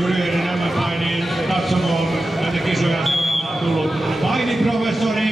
juniorien MM-painiin katsomoon näitä kisoja seuraamaan tullut. Painiprofessori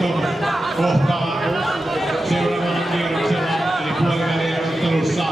Anton kohtaa seuraavalla kierroksella, eli puolivälierottelussa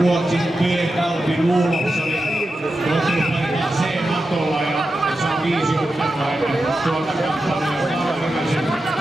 Ruotsin B. Kalpi Luulopsoni. Ruotsin paikkaa C. Matola ja saa viisi ottelua ennen tuota kampanjaa.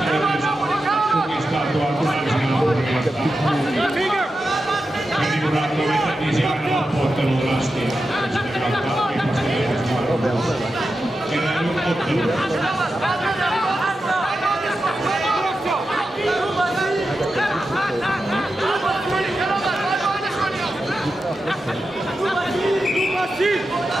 Oh.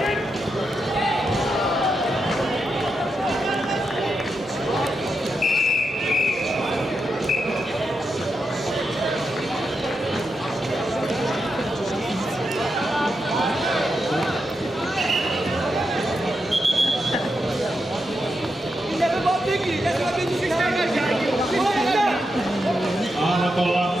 Coca-Cola.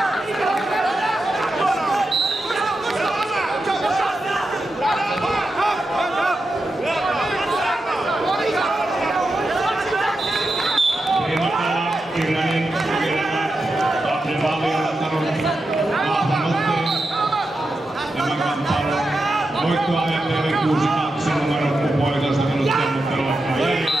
Voittoa ajatellen 6-2 numero puolitoista minuuttia, mutta pelottaa jäljellä.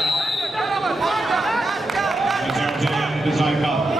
Ja se on se jännitysaika, mikä